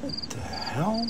hell?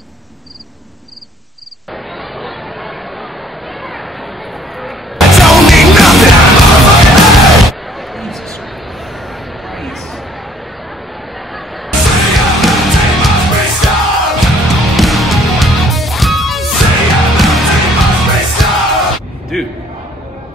Jesus Christ. Dude,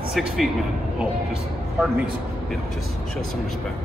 six feet, man. Oh, just pardon me. Yeah, just show some respect.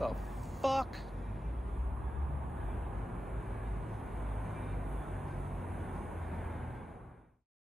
the fuck?